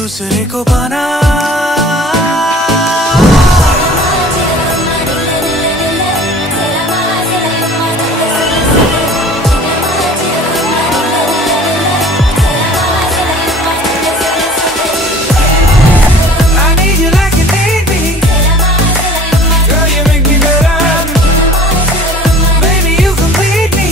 दूसरे को पाना